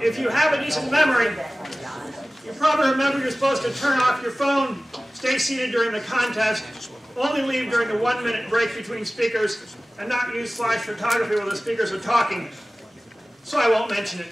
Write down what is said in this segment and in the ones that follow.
If you have a decent memory, you probably remember you're supposed to turn off your phone, stay seated during the contest, only leave during the one minute break between speakers, and not use flash photography while the speakers are talking. So I won't mention it.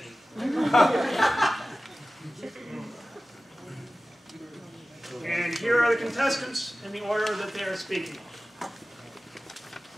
and here are the contestants in the order that they are speaking.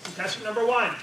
Contestant number one,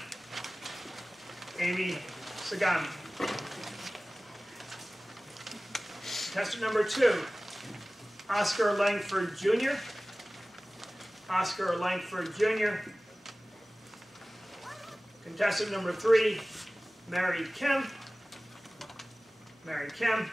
Amy Sagami. Contestant number two, Oscar Langford Jr. Oscar Langford Jr. Contestant number three, Mary Kim. Mary Kim.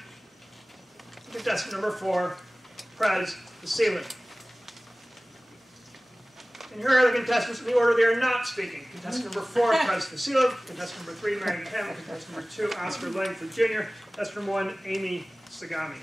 Contestant number four, Prez Vasily. And here are the contestants in the order they are not speaking. Contestant number four, Prez Vasilov. Contestant number three, Mary Kim. Contestant number two, Oscar Langford Jr. Contestant number one, Amy Sagami.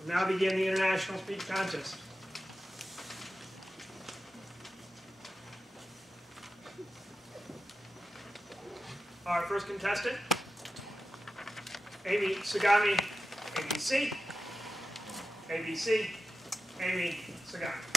We'll now begin the International Speech Contest. Our first contestant, Amy Sagami, ABC. ABC, Amy Sagami.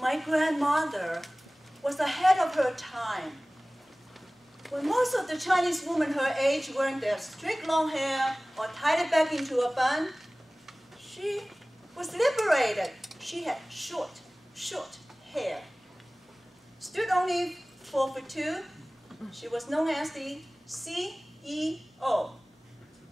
My grandmother was ahead of her time. When most of the Chinese women her age wearing their straight long hair or tied it back into a bun, she was liberated. She had short, short hair. Stood only four foot two. She was known as the CEO,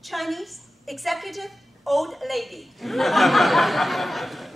Chinese Executive Old Lady.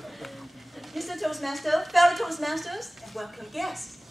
Toastmaster, fellow Toastmasters, and welcome guests.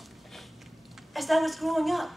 As I was growing up,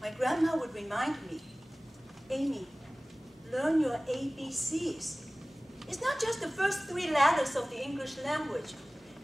my grandma would remind me, Amy, learn your ABCs. It's not just the first three letters of the English language.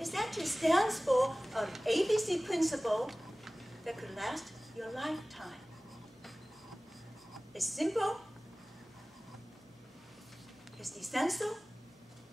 It actually stands for an ABC principle that could last your lifetime. It's simple, it's essential,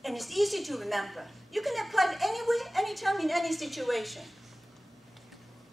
and it's easy to remember. You can apply it anywhere, anytime, in any situation.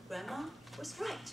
Grandma was right.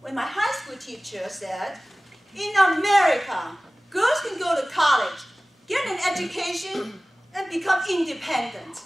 When my high school teacher said, in America, girls can go to college, get an education, and become independent.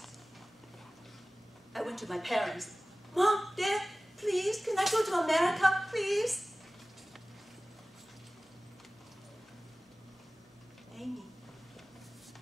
I went to my parents. Mom, Dad, please, can I go to America, please?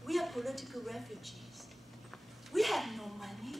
We are political refugees. We have no money.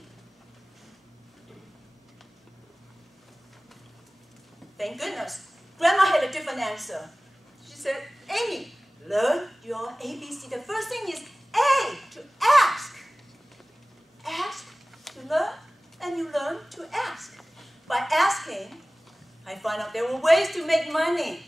Thank goodness. Grandma had a different answer. She said, Amy, learn your ABC. The first thing is A, to ask. Ask to learn, and you learn to ask. By asking, I found out there were ways to make money.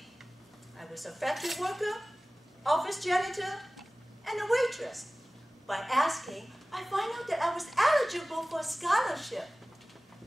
I was a factory worker, office janitor, and a waitress. By asking, I find out that I was eligible for a scholarship.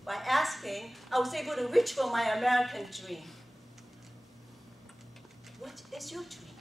By asking, I was able to reach for my American dream. What is your dream?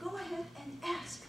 Go ahead and ask.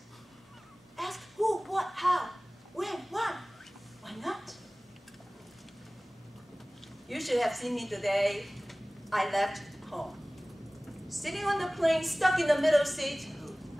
Ask who, what, how, when, why. Why not? You should have seen me today. I left home. Sitting on the plane, stuck in the middle seat,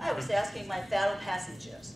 I was asking my fellow passengers,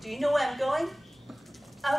do you know where I'm going?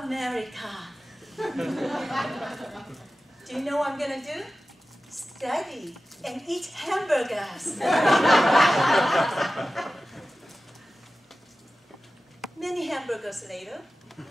America. do you know what I'm gonna do? Study and eat hamburgers. Many hamburgers later,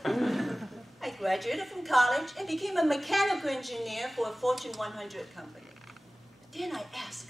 I graduated from college and became a mechanical engineer for a Fortune 100 company. Then I asked,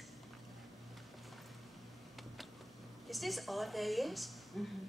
is this all there is? Mm-hmm.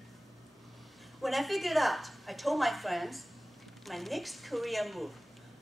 When I figured out, I told my friends, my next career move.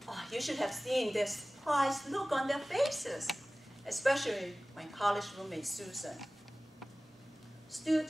Oh, you should have seen their surprised look on their faces, especially my college roommate Susan. Stood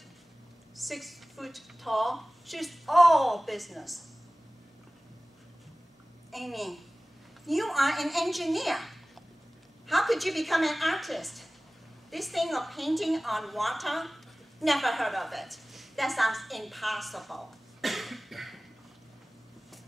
six foot tall, she's all business. Amy, you are an engineer. How could you become an artist? This thing of painting on water, never heard of it. That sounds impossible.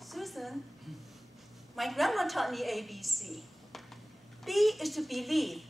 Susan, my grandma taught me ABC. B is to believe.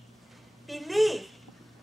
Believe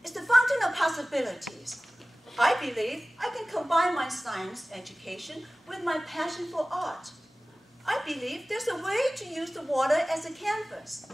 is the fountain of possibilities. I believe I can combine my science education with my passion for art. I believe there's a way to use the water as a canvas.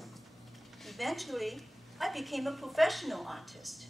Eventually, I became a professional artist,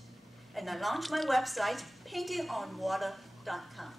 and I launched my website, paintingonwater.com.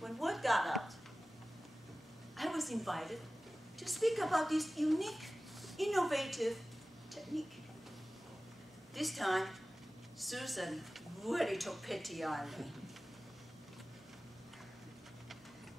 When word got out, I was invited to speak about this unique, innovative technique. This time, Susan really took pity on me.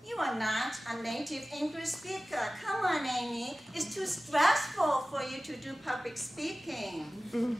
You are not a native English speaker. Come on, Amy. It's too stressful for you to do public speaking.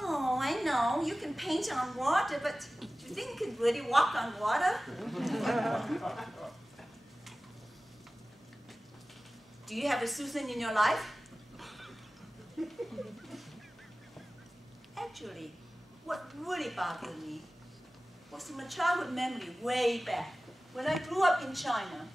Oh, I know. You can paint on water, but do you think you can really walk on water? do you have a Susan in your life? Actually, what really bothered me was my childhood memory way back when I grew up in China.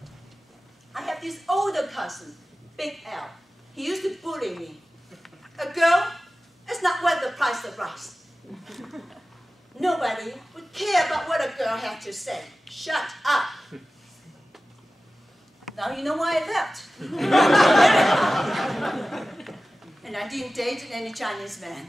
I have this older cousin, Big Al. He used to bully me. A girl is not worth the price of rice. Nobody would care about what a girl had to say. Shut up. Now you know why I left. and I didn't date any Chinese man.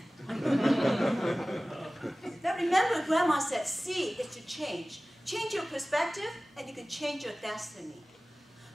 now remember, Grandma said C is to change. Change your perspective, and you can change your destiny.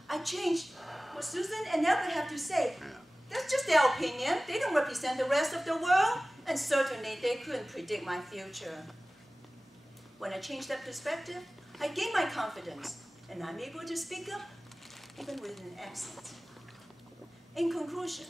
I changed what Susan and Albert have to say. That's just their opinion. They don't represent the rest of the world, and certainly they couldn't predict my future. When I changed that perspective, I gained my confidence, and I'm able to speak up, even with an accent. In conclusion,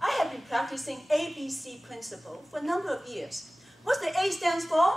I have been practicing ABC principle for a number of years. What's the A stands for?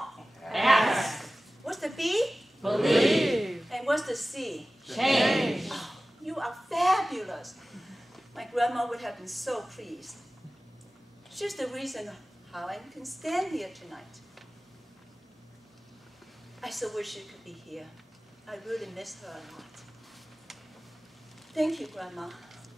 Ask. What's the B? Believe. And what's the C? Change. Oh, you are fabulous. My grandma would have been so pleased. She's the reason how I can stand here tonight. I so wish she could be here. I really miss her a lot. Thank you, Grandma,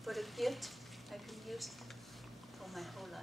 for the gift I can use for my whole life.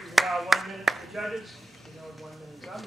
We allow one minute for the judges. We know when one minute's up.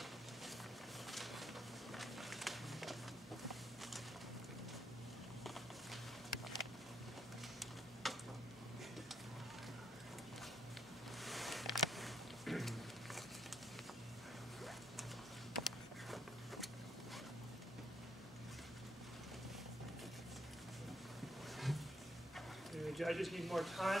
Do the judges need more time?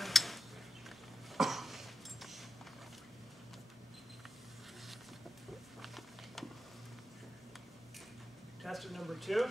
Tester number two.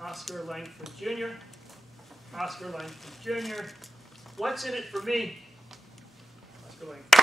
Oscar Langford Jr. Oscar Langford Jr. What's in it for me? Oscar Langford.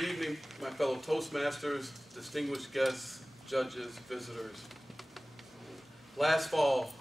Good evening, my fellow Toastmasters, distinguished guests, judges, visitors. Last fall,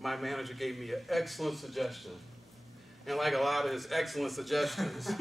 my manager gave me an excellent suggestion. and like a lot of his excellent suggestions,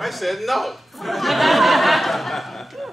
I said no.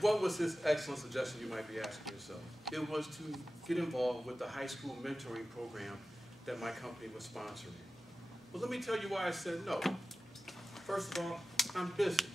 what was his excellent suggestion, you might be asking yourself? It was to get involved with the high school mentoring program that my company was sponsoring. Well, let me tell you why I said no. First of all, I'm busy.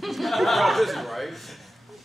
Busy, right?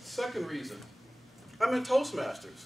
Second reason, I'm in Toastmasters.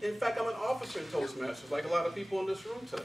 In fact, I'm an officer in Toastmasters, like a lot of people in this room today.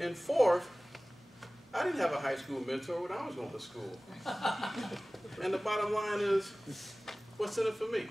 And fourth, I didn't have a high school mentor when I was going to school. And the bottom line is, what's in it for me?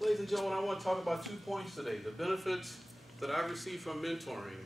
Ladies and gentlemen, I want to talk about two points today. The benefits that I receive from mentoring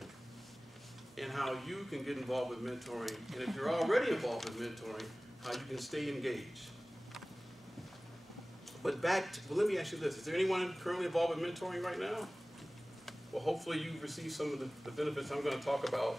and how you can get involved with mentoring. And if you're already involved with mentoring, how you can stay engaged. But back, to, well, let me ask you this. Is there anyone currently involved with mentoring right now? Well, hopefully you've received some of the, the benefits I'm going to talk about.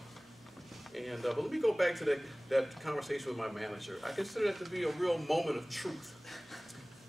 And, uh, but let me go back to that, that conversation with my manager. I consider that to be a real moment of truth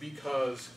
because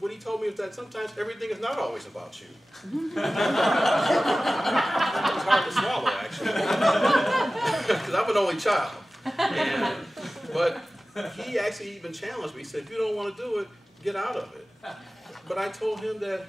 what he told me is that sometimes everything is not always about you. it's hard to swallow, actually, because I'm an only child. And, but he actually even challenged me. He said, if you don't want to do it, get out of it. But I told him that,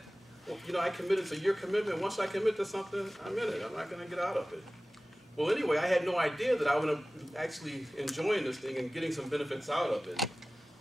well, you know, I committed to your commitment. Once I commit to something, I'm in it. I'm not going to get out of it. Well, anyway, I had no idea that I would actually enjoying this thing and getting some benefits out of it.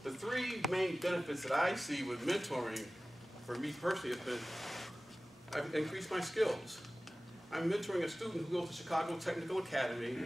The three main benefits that I see with mentoring, for me personally, have been I've increased my skills. I'm mentoring a student who goes to Chicago Technical Academy,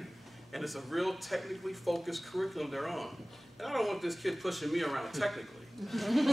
and it's a real technically focused curriculum they're on. And I don't want this kid pushing me around technically.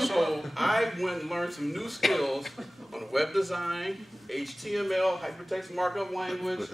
so I went and learned some new skills on web design, HTML, hypertext markup language,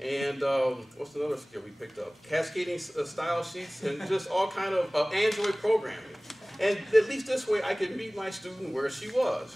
and um, what's another skill we picked up? Cascading uh, style sheets and just all kind of uh, Android programming. And at least this way I could meet my student where she was.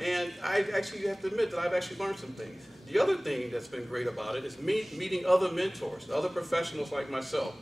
And I actually have to admit that I've actually learned some things. The other thing that's been great about it is me meeting other mentors, other professionals like myself,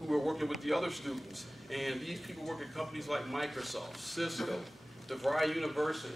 who are working with the other students. And these people work at companies like Microsoft, Cisco, DeVry University,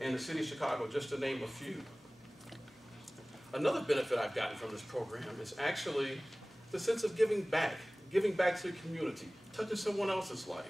and the city of Chicago, just to name a few. Another benefit I've gotten from this program is actually the sense of giving back, giving back to the community, touching someone else's life.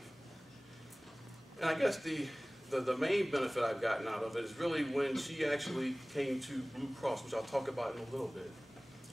And I guess the, the, the main benefit I've gotten out of it is really when she actually came to Blue Cross, which I'll talk about in a little bit.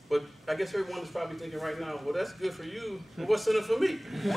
But I guess everyone is probably thinking right now, well, that's good for you, but what's in it for me? well,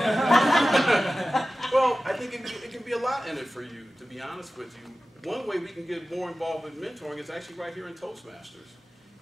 I think it, it can be a lot in it for you, to be honest with you. One way we can get more involved with mentoring is actually right here in Toastmasters.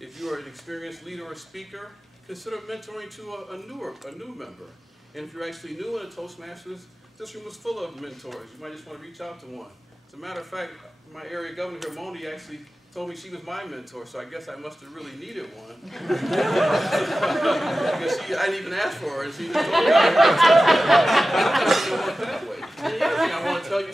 If you are an experienced leader or speaker, consider mentoring to a, a newer, a new member. And if you're actually new in a Toastmasters, this room is full of mentors. You might just want to reach out to one. As a matter of fact, my area governor here, Moni, actually told me she was my mentor, so I guess I must have really needed one. because she, I didn't even ask for her, and she just told me. I don't work that way. The other thing I want to tell you,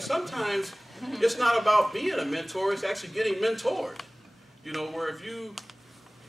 sometimes it's not about being a mentor, it's actually getting mentored. You know, where if you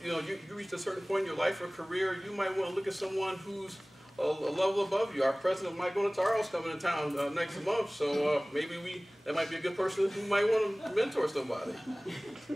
you know, you, you reach a certain point in your life or career, you might want to look at someone who's a, a level above you. Our president, Mike Bonataro's coming to town uh, next month, so uh, maybe we that might be a good person who might want to mentor somebody.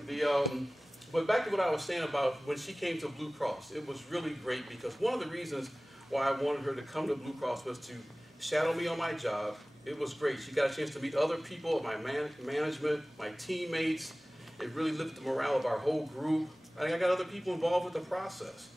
The um, but back to what I was saying about when she came to Blue Cross, it was really great because one of the reasons why I wanted her to come to Blue Cross was to shadow me on my job. It was great. She got a chance to meet other people, my man management, my teammates. It really lifted the morale of our whole group. I got other people involved with the process.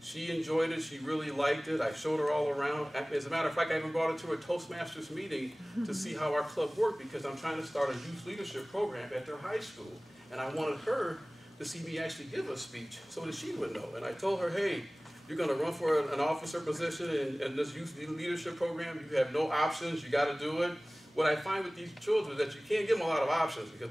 She enjoyed it. She really liked it. I showed her all around. As a matter of fact, I even brought her to a Toastmasters meeting to see how our club worked because I'm trying to start a youth leadership program at their high school. And I wanted her to see me actually give a speech so that she would know. And I told her, hey, you're going to run for an officer position in, in this youth leadership program. You have no options. You got to do it. What I find with these children is that you can't give them a lot of options because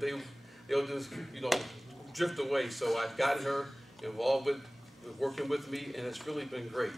they, they'll just, you know, drift away. So I've gotten her involved with, working with me, and it's really been great.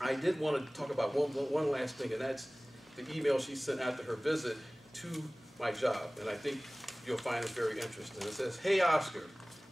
I did want to talk about one, one last thing, and that's the email she sent after her visit to my job, and I think you'll find it very interesting. It says, hey Oscar,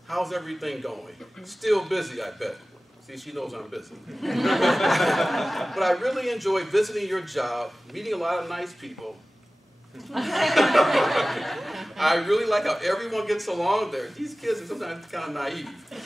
how's everything going? Still busy, I bet. See, she knows I'm busy. but I really enjoy visiting your job, meeting a lot of nice people, I really like how everyone gets along there. These kids are sometimes kind of naive. it's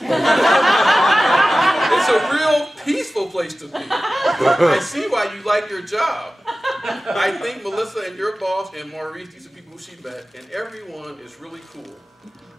a real peaceful place to be. I see why you like your job. I think Melissa and your boss and Maurice, these are people she met, and everyone is really cool.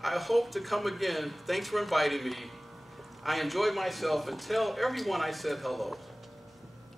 I hope to come again. Thanks for inviting me. I enjoyed myself and tell everyone I said hello.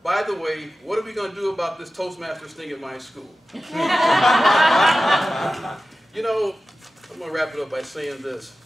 By the way, what are we going to do about this Toastmasters thing at my school? You know, I'm going to wrap it up by saying this.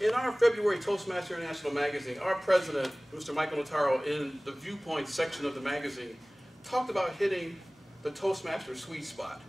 In our February Toastmaster International magazine, our president, Mr. Michael Notaro, in the Viewpoint section of the magazine, talked about hitting the Toastmaster sweet spot.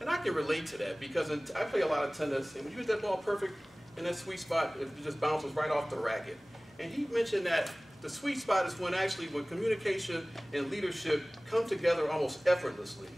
And I can relate to that because I play a lot of tennis, and when you hit that ball perfect in that sweet spot, it just bounces right off the racket. And he mentioned that the sweet spot is when actually when communication and leadership come together almost effortlessly.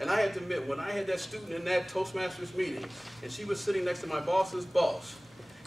And I had to admit, when I had that student in that Toastmasters meeting, and she was sitting next to my boss's boss,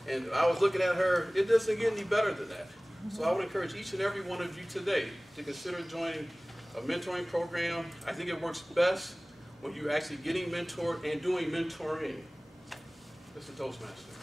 and I was looking at her, it doesn't get any better than that. So I would encourage each and every one of you today to consider joining a mentoring program. I think it works best when you're actually getting mentored and doing mentoring. Mr. Toastmaster.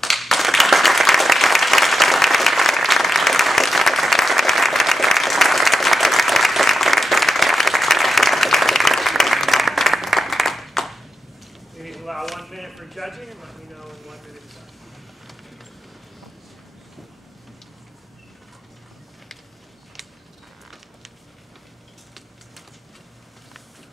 Please allow one minute for judging and let me know in one minute time.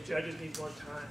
The judges need more time.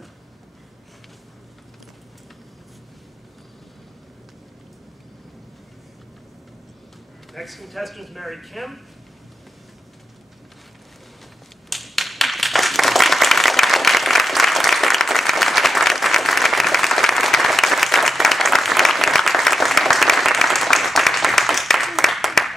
Next contestant is Mary Kim.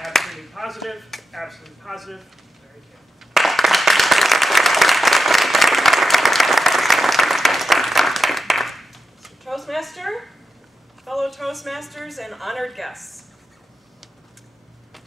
Absolutely positive, absolutely positive, Mary Kim. Toastmaster, fellow Toastmasters, and honored guests.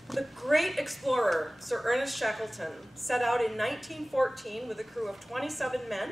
The great explorer, Sir Ernest Shackleton, set out in 1914 with a crew of 27 men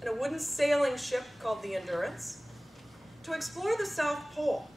and a wooden sailing ship called the Endurance to explore the South Pole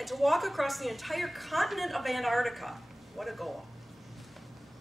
and to walk across the entire continent of Antarctica. What a goal.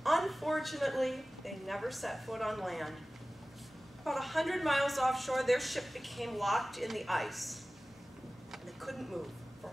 Unfortunately, they never set foot on land. About hundred miles offshore, their ship became locked in the ice, and they couldn't move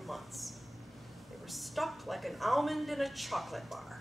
months. They were stuck like an almond in a chocolate bar.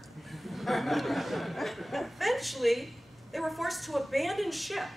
Eventually, they were forced to abandon ship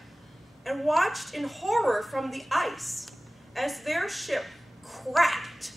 and watched in horror from the ice as their ship cracked,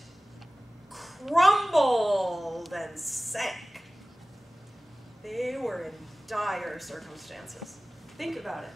crumbled, and sank. They were in dire circumstances. Think about it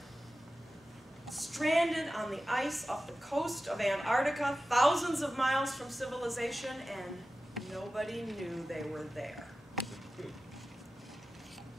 stranded on the ice off the coast of Antarctica, thousands of miles from civilization, and nobody knew they were there.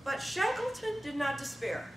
But Shackleton did not despair.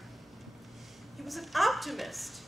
He was an optimist.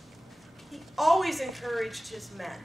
He always encouraged his men.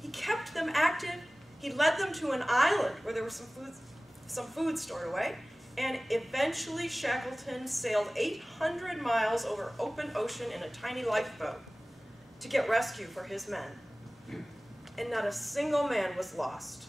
He kept them active. He led them to an island where there was some food, some food stored away, and eventually Shackleton sailed 800 miles over open ocean in a tiny lifeboat to get rescue for his men. And not a single man was lost.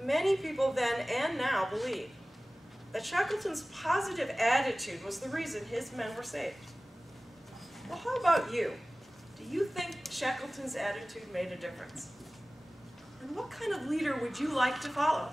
Many people then and now believe that Shackleton's positive attitude was the reason his men were saved. Well, how about you? Do you think Shackleton's attitude made a difference? And what kind of leader would you like to follow?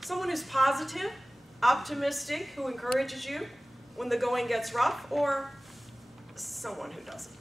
Someone who's positive, optimistic, who encourages you when the going gets rough, or someone who doesn't?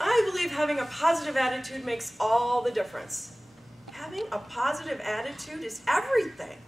I believe having a positive attitude makes all the difference. Having a positive attitude is everything.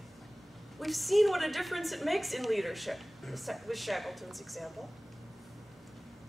We've seen what a difference it makes in leadership with Shackleton's example.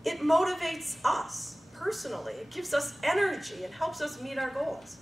It motivates us personally. It gives us energy and helps us meet our goals.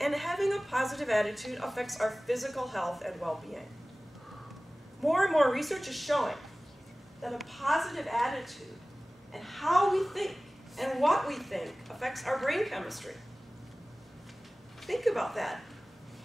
And having a positive attitude affects our physical health and well-being. More and more research is showing that a positive attitude and how we think and what we think affects our brain chemistry. Think about that.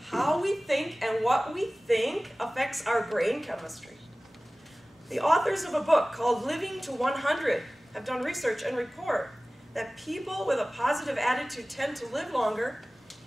How we think and what we think affects our brain chemistry. The authors of a book called Living to 100 have done research and report that people with a positive attitude tend to live longer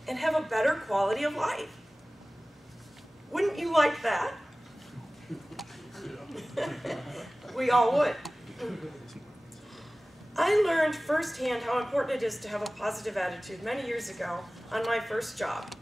and have a better quality of life. Wouldn't you like that? we all would. I learned firsthand how important it is to have a positive attitude many years ago on my first job.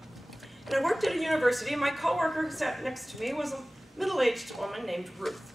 And I worked at a university, and my coworker who sat next to me was a middle-aged woman named Ruth.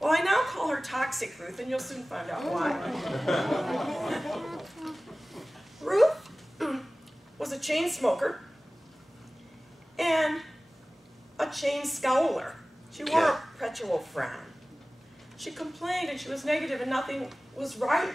Well, I now call her Toxic Ruth, and you'll soon find out why. Ruth was a chain smoker and a chain scowler. She wore a perpetual frown. She complained and she was negative and nothing was right.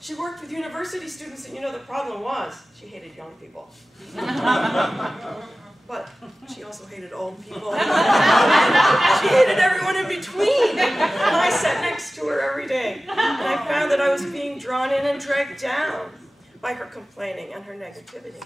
She worked with university students and you know the problem was she hated young people. but she also hated old people. she hated everyone in between. And I sat next to her every day and I found that I was being drawn in and dragged down by her complaining and her negativity.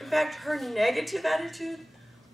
In fact, her negative attitude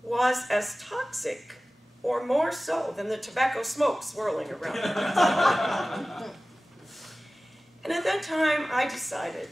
was as toxic or more so than the tobacco smoke swirling around her. and at that time, I decided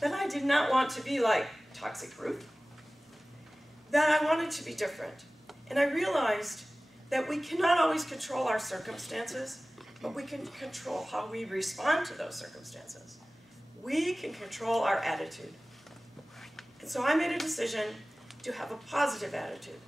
that I did not want to be like Toxic Ruth, that I wanted to be different. And I realized that we cannot always control our circumstances, but we can control how we respond to those circumstances. We can control our attitude. And so I made a decision to have a positive attitude.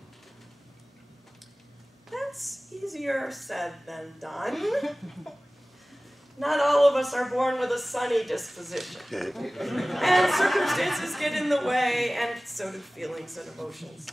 That's easier said than done. Not all of us are born with a sunny disposition. and circumstances get in the way, and so do feelings and emotions.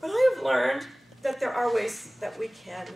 But I have learned that there are ways that we can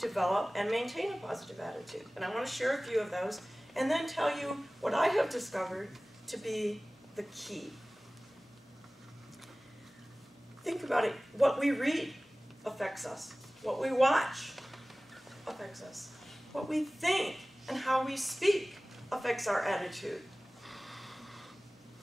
develop and maintain a positive attitude. And I want to share a few of those and then tell you what I have discovered to be the key. Think about it. What we read affects us. What we watch affects us. What we think and how we speak affects our attitude.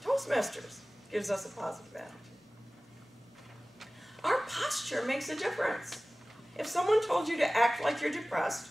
Toastmasters gives us a positive attitude. Our posture makes a difference. If someone told you to act like you're depressed,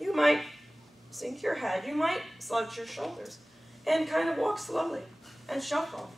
you might sink your head, you might slouch your shoulders, and kind of walk slowly and shuffle.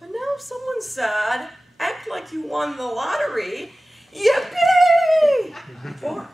But now if someone said, act like you won the lottery, yippee! or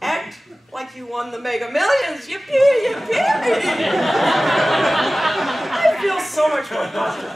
act like you won the mega millions, yippee, yippee! I feel so much more positive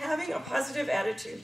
Having a positive attitude,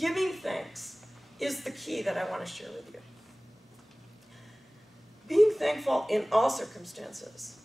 giving thanks, is the key that I want to share with you. Being thankful in all circumstances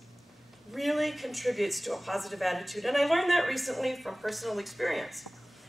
really contributes to a positive attitude, and I learned that recently from personal experience.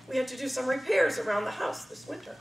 We had to do some repairs around the house this winter.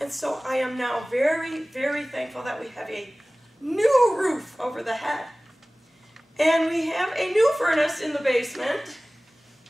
And so I am now very, very thankful that we have a new roof over the head. And we have a new furnace in the basement,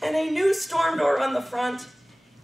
and a new storm door on the front,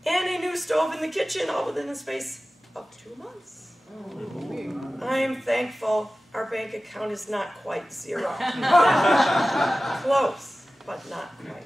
and a new stove in the kitchen, all within the space of two months. Oh. I am thankful our bank account is not quite zero. Close, but not quite.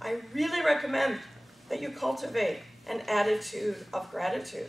I really recommend that you cultivate an attitude of gratitude.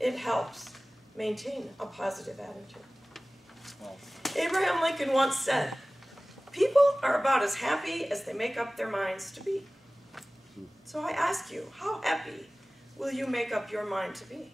It helps maintain a positive attitude. Abraham Lincoln once said, people are about as happy as they make up their minds to be. So I ask you, how happy will you make up your mind to be?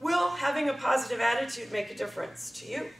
Will having a positive attitude make a difference to you?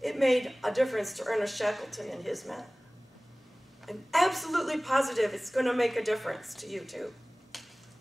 It made a difference to Ernest Shackleton and his men. I'm absolutely positive it's going to make a difference to you too.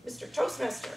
Mr. Toastmaster.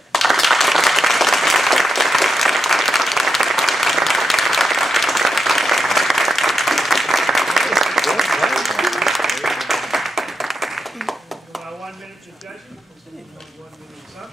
One minute to judgment.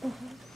One minute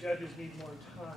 judges need more time?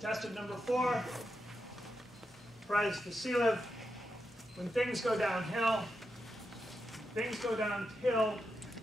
Contestant number four, Prize Vasilev. When things go downhill, things go downhill,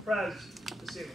Prize Vasilev.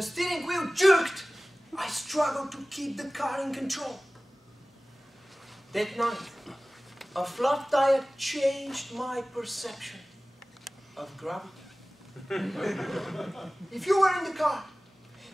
The steering wheel jerked. I struggled to keep the car in control. That night, a flat tire changed my perception of gravity. if you were in the car,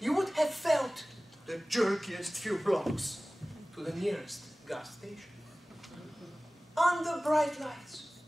you would have felt the jerkiest few blocks to the nearest gas station. Under bright lights,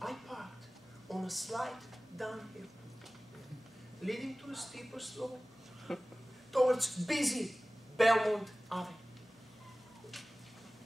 I parked on a slight downhill, leading to a steeper slope towards busy Belmont.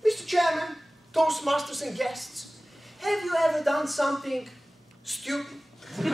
Mr. Chairman, Toastmasters and guests, have you ever done something stupid?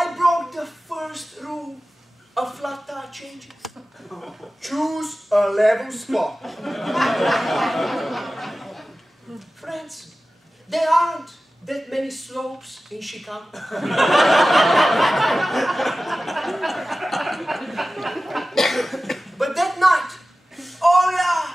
I broke the first rule of flat tire changes. Choose a level spot. Friends, there aren't that many slopes in Chicago. but that night, oh yeah,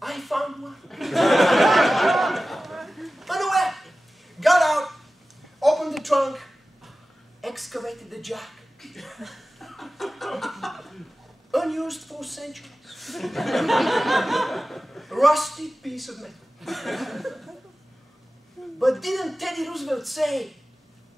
I found one. Unaware, got out, opened the trunk, excavated the jack. Unused for centuries. Rusty piece of metal. But didn't Teddy Roosevelt say,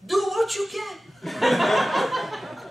do what you can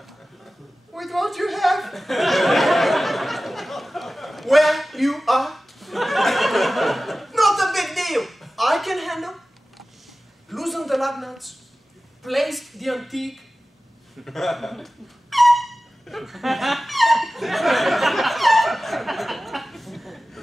with what you have? Where you are? Not a big deal. I can handle. Loosened the lug nuts, placed the antique.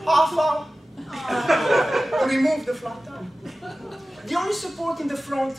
Half hour. Remove the flat tire. The only support in the front,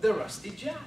the rusty jack.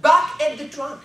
Back at the trunk,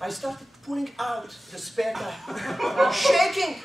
I started pulling out the spare tire, shaking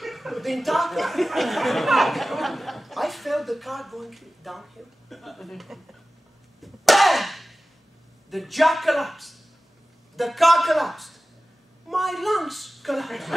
the entire car. I felt the car going downhill. Bam! The jack collapsed. The car collapsed. My lungs collapsed.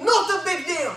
Not a big deal.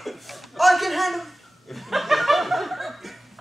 I can handle it.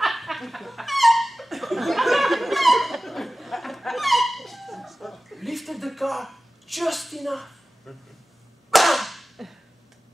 Lifted the car just enough.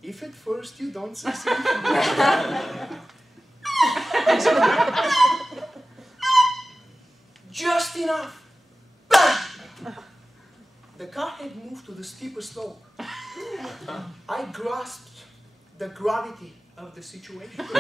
If at first you don't succeed. just enough. The car had moved to to the steeper slope, I grasped the gravity of the situation.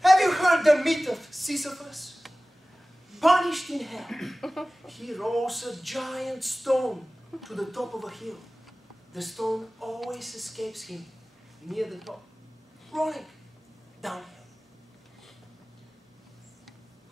Have you heard the myth of Sisyphus? Punished in hell, he rolls a giant stone to the top of a hill. The stone always escapes him near the top, rolling downhill.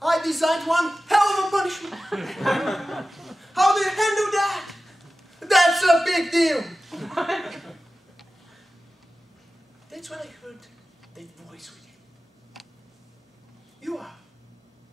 I designed one hell of a punishment. How do you handle that? That's a big deal. That's when I heard that voice within. You are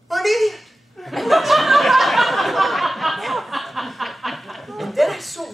an idiot. and then I saw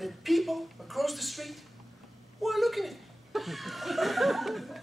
that people across the street were looking at me.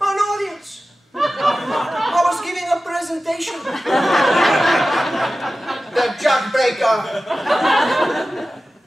An audience. I was giving a presentation. the jackbreaker.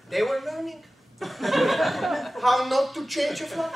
They were learning how not to change a flag.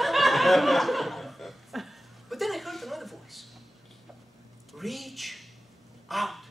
But then I heard another voice. Reach out.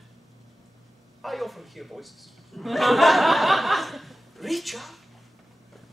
I often hear voices. Reach out.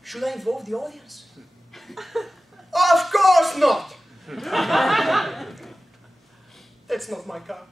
Should I involve the audience? of course not. That's not my car.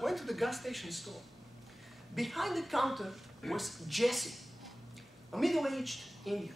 Went to the gas station store. Behind the counter was Jesse, a middle-aged Indian.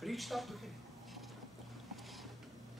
Reached out to him.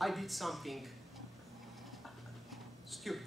I did something stupid.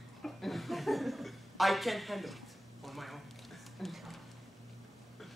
I can't handle it on my own.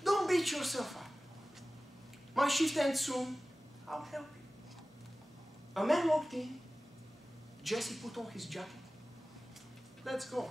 Don't beat yourself up. My shift ends soon. I'll help you. A man walked in. Jesse put on his jacket. Let's go.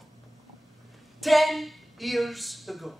Ten years ago,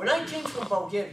when I came from Bulgaria,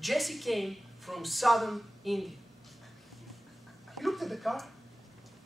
Jesse came from southern India. He looked at the car.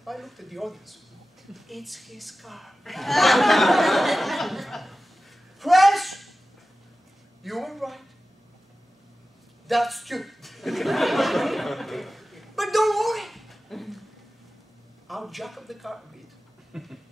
I looked at the audience. It's his car. Press! You were right. That's stupid. but don't worry. I'll jack up the car a bit.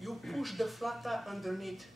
You push the flat tire underneath.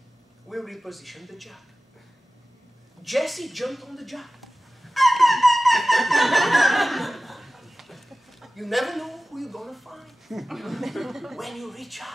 We'll reposition the jack. Jesse jumped on the jack. you never know who you're gonna find when you reach out.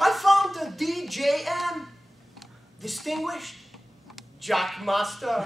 I found a DJM, distinguished Jack Master.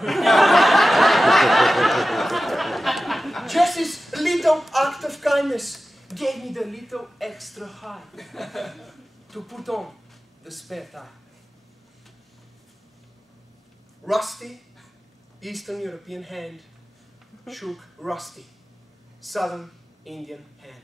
Jesse's little act of kindness gave me the little extra high to put on the spare tire. Rusty, Eastern European hand shook rusty, Southern Indian hand.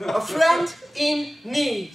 A friend in need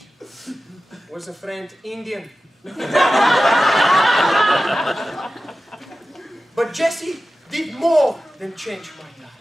was a friend Indian. but Jesse did more than change my life.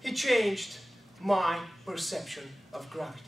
He changed my perception of gravity.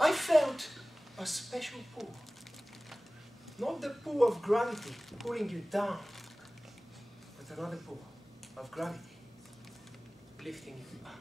I felt a special pull. Not the pull of gravity pulling you down, but another pull of gravity lifting you up.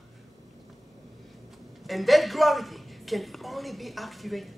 And that gravity can only be activated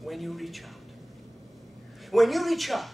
when you reach out. When you reach out,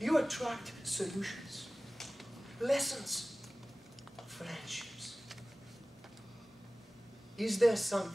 you attract solutions, lessons, friendships. Is there something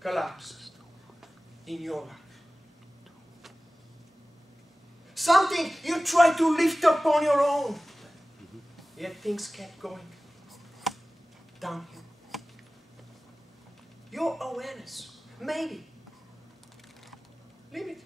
collapsed in your life? Something you try to lift up on your own, yet things kept going downhill. Your awareness, maybe, limited.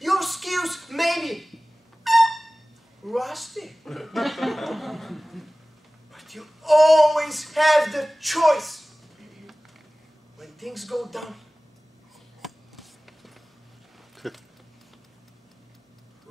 Your skills, maybe, rusty. but you always have the choice when things go down.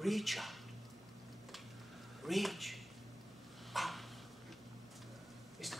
Reach out. Reach out. Mr.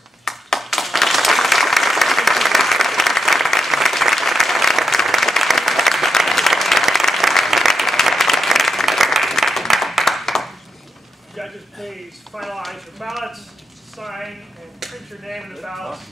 Judges, please finalize your ballots, sign and print your name in the ballots,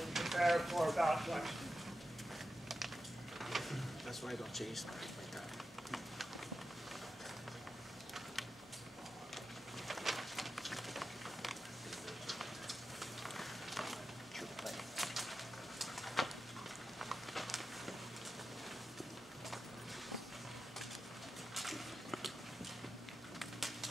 and prepare for a ballot collection. That's why I don't change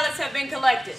ballots have been collected.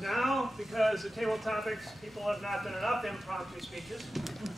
Now, because the table topics, people have not done enough impromptu speeches,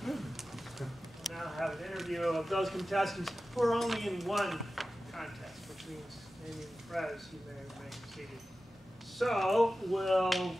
we'll now have an interview of those contestants who are only in one contest, which means naming Prez, you may remain seated. So, will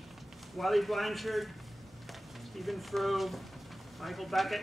Wiley Blanchard, Stephen Frew, Michael Beckett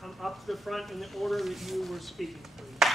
come up to the front in the order that you were speaking, please?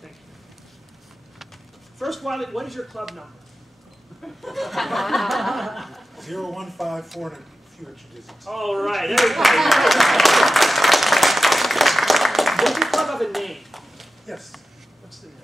Thank you. First, Wiley, what is your club number? Zero one five four and a few extra digits. All right, everybody. Does your club have a name? Yes, What's the name?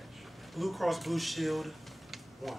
Blue Cross Blue Shield, one.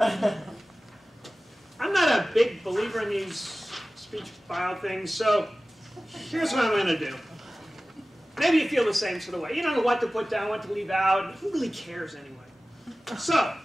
I'm not a big believer in these speech file things, so here's what I'm going to do. Maybe you feel the same sort of way. You don't know what to put down, what to leave out. Who really cares anyway? So,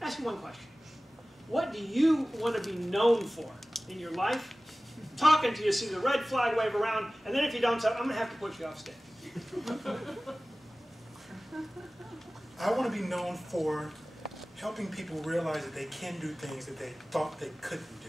ask you one question. What do you want to be known for in your life? Talking to you, see the red flag wave around, and then if you don't, I'm going to have to put you off stage. I want to be known for helping people realize that they can do things that they thought they couldn't do.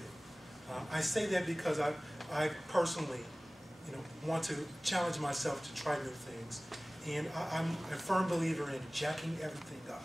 Uh, I say that because I, I personally, you know, want to challenge myself to try new things, and I, I'm a firm believer in jacking everything up.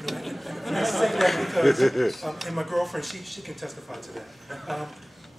You know, and, and I say that because, um, and my girlfriend, she, she can testify to that. Um,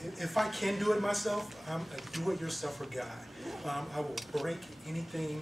if I can do it myself, I'm a do-it-yourselfer guy. Um, I will break anything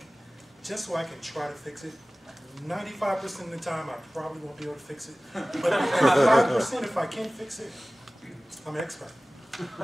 just so I can try to fix it. Ninety-five percent of the time, I probably won't be able to fix it. But five percent, if I can fix it, I'm an expert.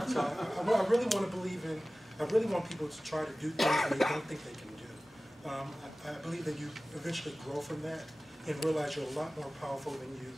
So I, I, I really want to believe in, I really want people to try to do things that they don't think they can do. Um, I, I believe that you eventually grow from that and realize you're a lot more powerful than you,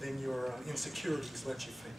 than your uh, insecurities let you think.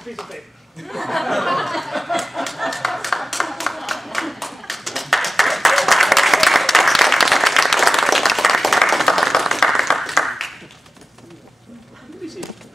a piece of paper.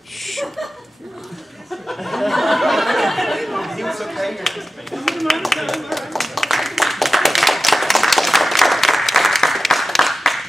Shh.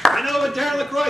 I know, but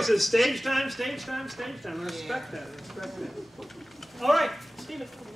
says stage time, stage time, stage time. I respect yeah. that. I respect that.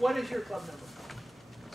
All right, Stephen, what is your club number?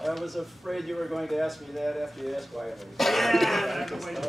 I was afraid you were going to ask me that after you asked why I was. Yeah, that's the way to do.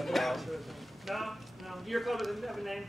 No, no, your club doesn't have a name?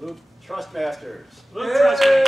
Luke Trustmasters. Luke Trustman.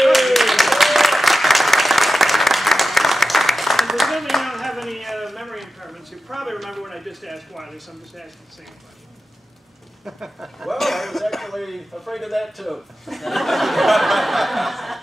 And presuming you don't have any uh, memory impairments, you probably remember what I just asked Wiley, so I'm just asking the same question. Well, I was actually afraid of that too.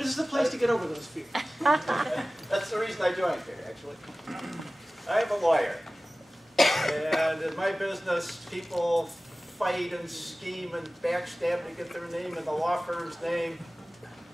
This is the place to get over those fears. That's the reason I joined here, actually. I'm a lawyer. And in my business, people fight and scheme and backstab to get their name in the law firm's name.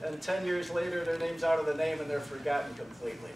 And 10 years later, their name's out of the name and they're forgotten completely.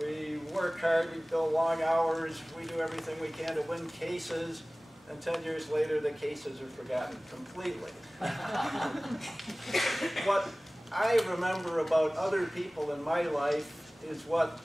We work hard, we bill long hours, we do everything we can to win cases, and 10 years later, the cases are forgotten completely. What I remember about other people in my life is what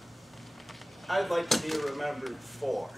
I'd like to be remembered for.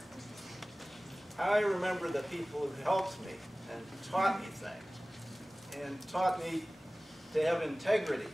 I remember the people who helped me and taught me things, and taught me to have integrity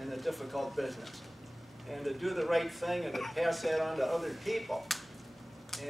in a difficult business, and to do the right thing and to pass that on to other people.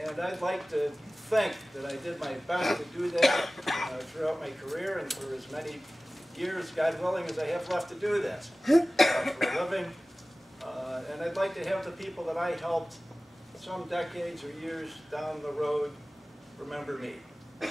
And I'd like to think that I did my best to do that uh, throughout my career and for as many years, God willing, as I have left to do this uh, for a living. Uh, and I'd like to have the people that I helped some decades or years down the road remember me. This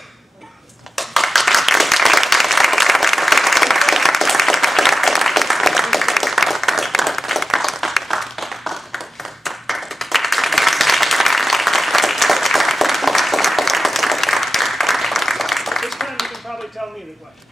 time you can probably tell me the questions.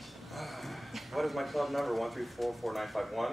What is my club number? One three four four nine five one.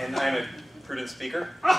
And I'm a prudent speaker. Here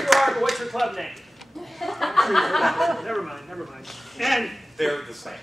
you are, but what's your club name? Never mind, never mind. And They're the same.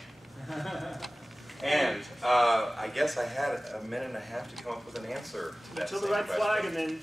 And uh, I guess I had a minute and a half to come up with an answer to that until the red question. flag and then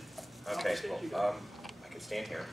Okay, Stage you go. well, um, I can stand here.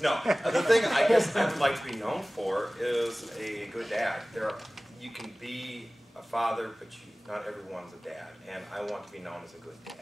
No, the thing I guess I would like to be known for is a good dad. There, are, you can be a father, but you, not everyone's a dad, and I want to be known as a good dad.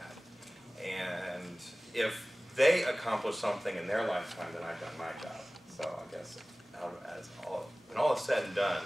And if they accomplish something in their lifetime, then I've done my job. So I guess um, as all, when all is said and done,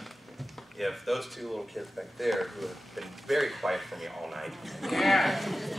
if those two little kids back there who have been very quiet for me all night,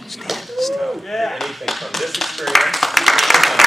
so, Yeah. anything from this experience.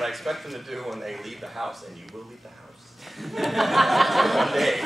What I expect them to do when they leave the house, and you will leave the house one day.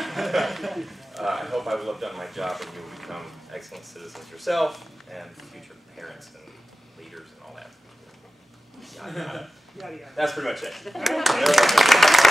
Uh, I hope I will have done my job and you will become excellent citizens yourself and future parents and leaders and all that. Yada, yada. yada yada. That's pretty much it. All right.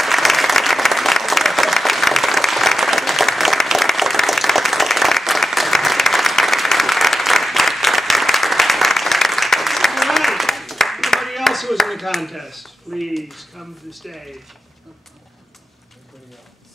Anybody else who was in the contest, please come to the stage.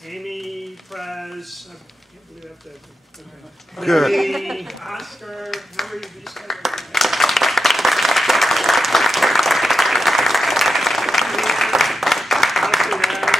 Amy, Prez, I can't believe I have to. okay. Amy, Oscar, remember you just Oscar, Mary.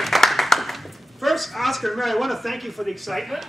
First, Oscar and Mary, I want to thank you for the excitement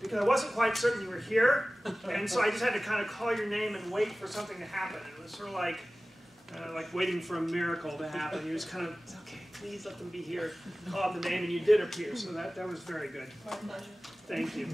because I wasn't quite certain you were here, and so I just had to kind of call your name and wait for something to happen. It was sort of like, uh, like waiting for a miracle to happen. You just kind of, okay, please let them be here. Called the name, and you did appear, so that, that was very good. Thank you.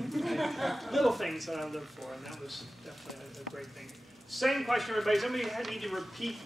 Little things that I live for, and that was definitely a, a great thing. Same question, everybody. Somebody need to repeat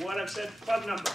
what I've said. Club number.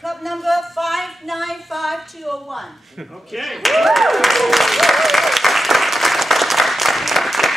Club number 595201. Okay.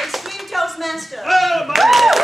Extreme Toastmaster. Oh, my.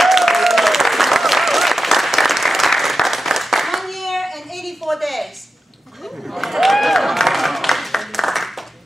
days.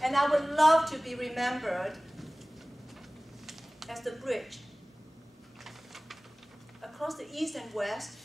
and I would love to be remembered as the bridge across the East and West,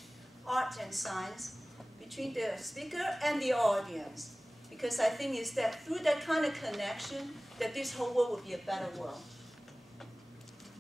art and science, between the speaker and the audience. Because I think it's that through that kind of connection that this whole world will be a better world.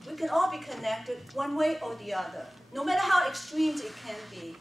We can all be connected one way or the other, no matter how extreme it can be.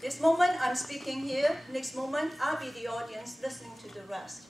This moment I'm speaking here, next moment I'll be the audience listening to the rest.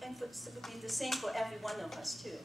And for, it would be the same for every one of us too.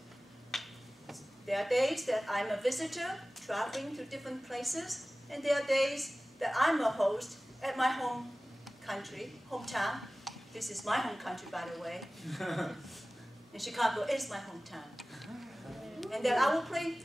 There are days that I'm a visitor, traveling to different places, and there are days that I'm a host at my home country, hometown. This is my home country, by the way. and Chicago is my hometown. And then I will play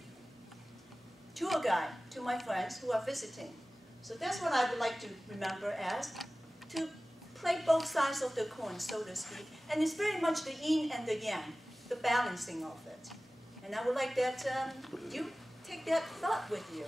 tour guide to my friends who are visiting. So that's what I would like to remember as to play both sides of the coin, so to speak. And it's very much the yin and the yang, the balancing of it. And I would like that um, you take that thought with you.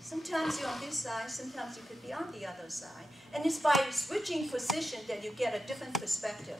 Sometimes you're on this side, sometimes you could be on the other side. And it's by switching position that you get a different perspective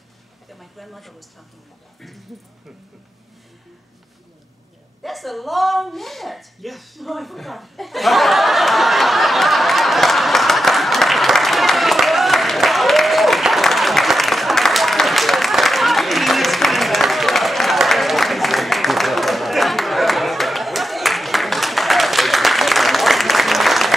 that my grandmother was talking about. That's a long minute. Yes. Oh, I forgot.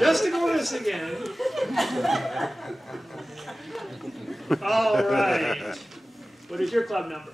Just to go this again. All right. What is your club number?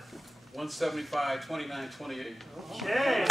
175, 29, 28. Okay.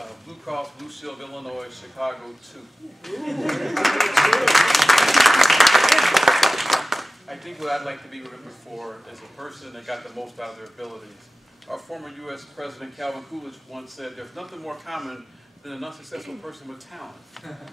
Uh, Blue Cross Blue Shield of Illinois, Chicago 2. I think what I'd like to be remembered for is a person that got the most out of their abilities. Our former U.S. President Calvin Coolidge once said, "There's nothing more common than an unsuccessful person with talent."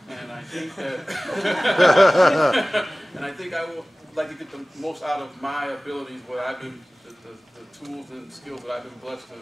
And I think that, and I think I will like to get the most out of my abilities, what I've been, the, the, the tools and skills that I've been blessed to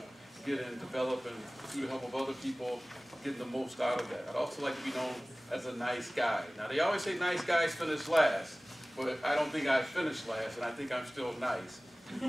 get and develop, and through the help of other people, getting the most out of that. I'd also like to be known as a nice guy. Now they always say nice guys finish last, but I don't think I finished last, and I think I'm still nice.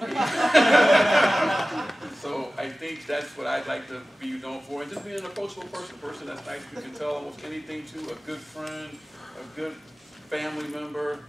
so I think that's what I'd like to be known for, and just being an approachable person, a person that's nice, you can tell almost anything to, a good friend, a good family member,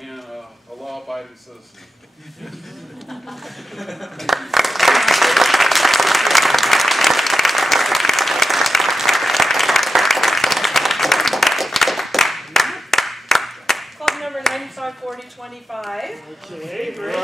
and uh, a law-abiding citizen. Club number 954025. Okay, great.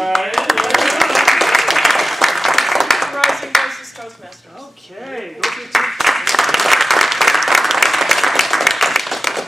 Rising Voices Toastmasters. Okay. Go to two.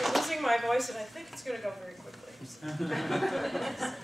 I'm losing my voice, and I think it's going to go very quickly.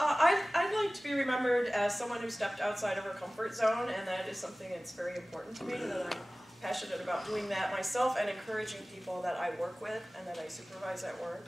Uh, I, I'd like to be remembered as someone who stepped outside of her comfort zone, and that is something that's very important to me, and that I'm passionate about doing that myself and encouraging people that I work with and that I supervise at work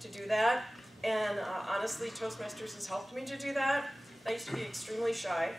to do that. And uh, honestly, Toastmasters has helped me to do that. I used to be extremely shy.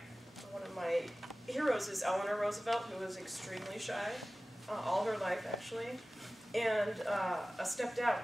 One of my heroes is Eleanor Roosevelt, who was extremely shy uh, all her life, actually, and uh, stepped out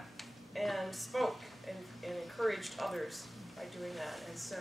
and spoke and, and encouraged others by doing that. And so,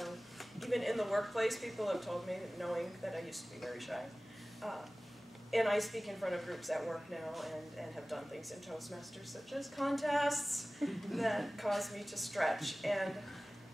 even in the workplace, people have told me, that knowing that I used to be very shy, uh, and I speak in front of groups at work now and, and have done things in Toastmasters such as contests that cause me to stretch and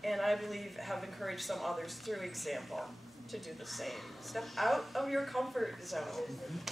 and I believe have encouraged some others through example to do the same. Step out of your comfort zone.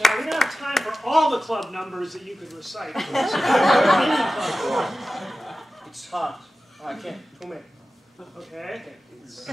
Now, we don't have time for all the club numbers that you could recite. It's hard. Oh, I can't. Too many. Okay.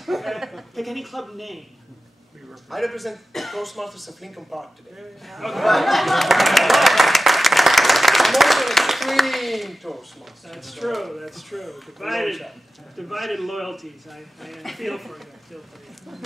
Okay. Pick any club name. I represent Toastmasters of Lincoln Park today. I'm also an extreme Toastmaster. That's true, that's true. Divided, divided loyalties. I, I feel for you, I feel for you.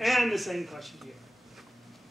And the same question to you.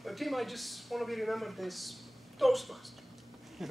But Tim, I just want to be remembered as Toastmaster.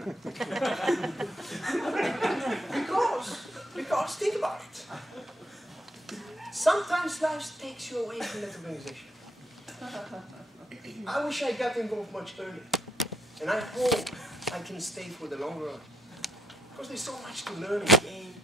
because, because think about it. Sometimes life takes you away from that organization. I wish I got involved much earlier. And I hope I can stay for the long run. Because there's so much to learn and gain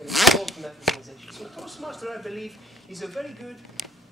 and involved in that organization. So Toastmaster, I believe, is a very good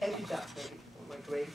epitaph my grave.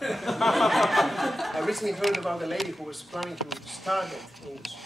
I recently heard about a lady who was planning to start an industry.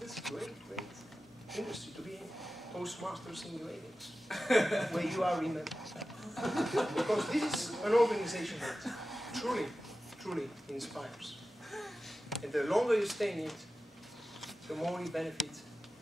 This is great, great industry to be in. Toastmasters in UADX, where you are remembered. because this is an organization that truly, truly inspires. And the longer you stay in it, the more you benefit,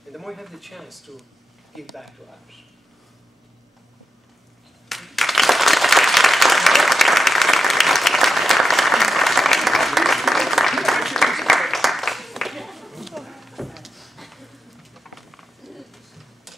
and the more you have the chance to give back to others.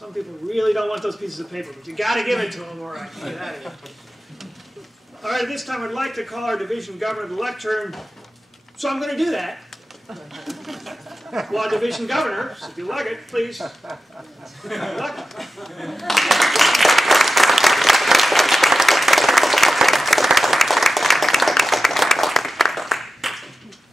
Some people really don't want those pieces of paper, but you gotta give it to them, all right. Get out of here. All right, this time I'd like to call our division governor to lectern, so I'm gonna do that. Well, division governor, if you like it, please.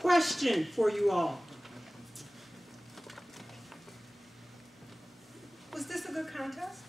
Question for you all. Was this a good contest?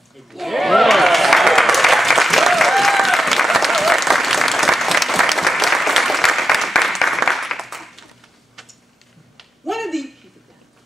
One of the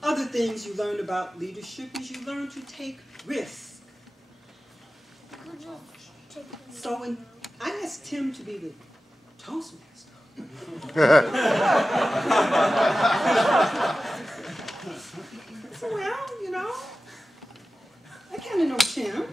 other things you learn you learn to take risks. So when I asked Tim to be the Toastmaster, so well, you know, I kind of know Tim.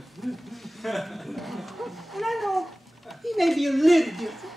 And I know he may be a little different.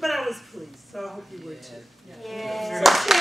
but I was pleased, so I hope you were too. So, Tim,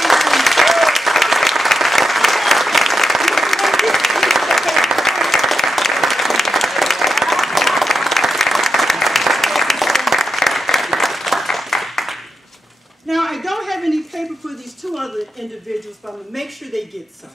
Now, I don't have any paper for these two other individuals, but I'm going to make sure they get some.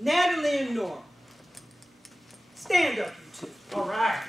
Natalie and Nora. Stand up, you two. All right.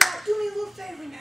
Now, do me a little favor now.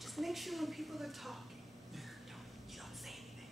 Just make sure when people are talking, don't, you don't say anything.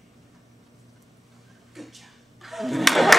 Good job.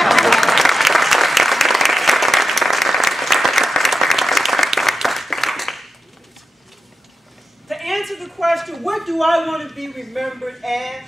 To answer the question, what do I want to be remembered as?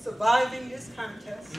Surviving this contest.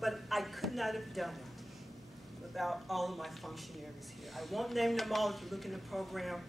but I could not have done it without all of my functionaries here. I won't name them all if you look in the program.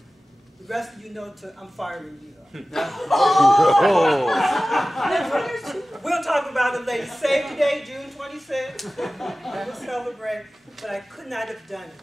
The rest of you know to, I'm firing you. Oh. Oh. we'll talk about it later. Save today, June 26th. We'll celebrate. But I could not have done it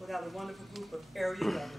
without a wonderful group of area governors,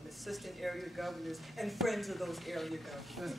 and assistant area governors, and friends of those area governors.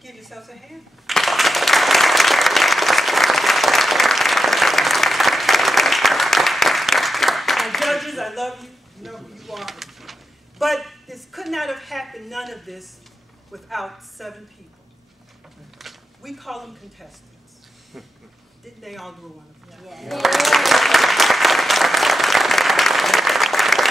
Give yourselves a hand. My judges, I love you. You know who you are. But this could not have happened, none of this, without seven people. We call them contestants. Didn't they all do a wonderful job?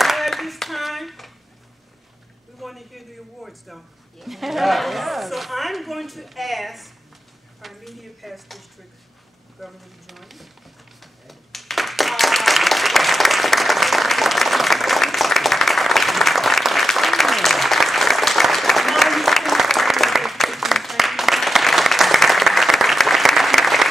Now, at this time, we want to hear the awards, don't we? So I'm going to ask our immediate past district governor to join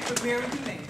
but Mary, you made it.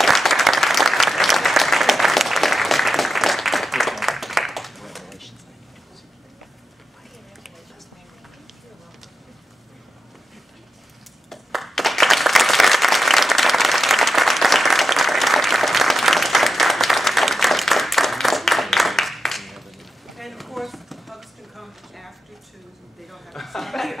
And of course, hugs can come after too, they don't have to stand here.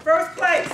First place.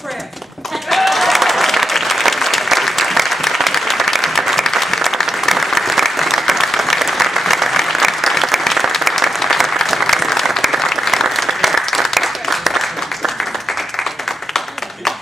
Fred.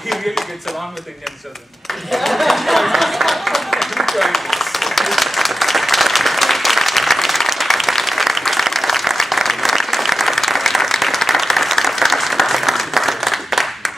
He really gets along with Indian children.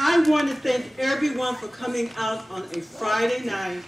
I want to thank everyone for coming out on a Friday night.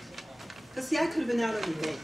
Because see, I could have been out on a date.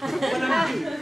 But I'm here.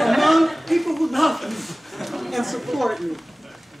Among people who love me and support me.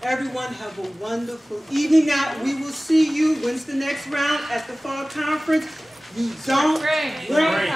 Everyone have a wonderful evening. Now, we will see you, when's the next round at the fall conference? You don't. Spring. Spring.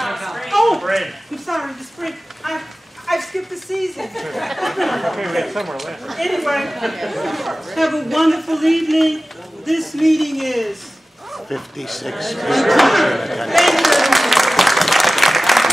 Oh, I'm sorry, the spring. I, I skipped the season. Anyway, have a wonderful evening. This meeting is. 56 people. Thank you, everyone.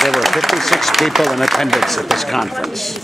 There were 56 people in attendance at this conference.